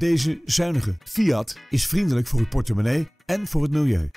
Deze zuinige Fiat is vriendelijk voor uw portemonnee en voor het milieu.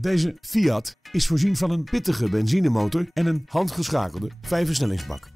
Deze Fiat is voorzien van een pittige benzinemotor en een handgeschakelde vijfversnellingsbak.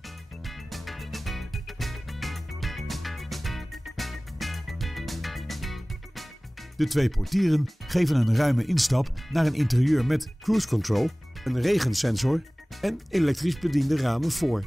De twee portieren geven een ruime instap naar een interieur met cruise control, een regensensor en elektrisch bediende ramen voor.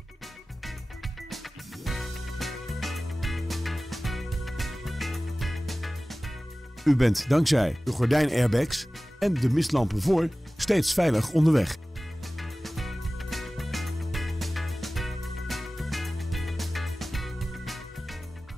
U bent dankzij de gordijnairbags en de mistlampen voor steeds veilig onderweg.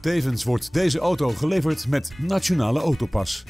Tevens wordt deze auto geleverd met Nationale Autopas.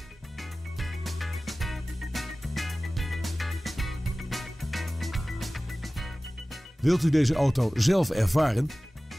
Wilt u deze auto zelf ervaren?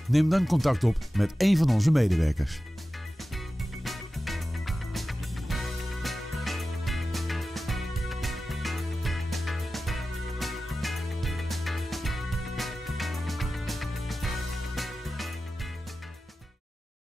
Neem dan contact op met een van onze medewerkers.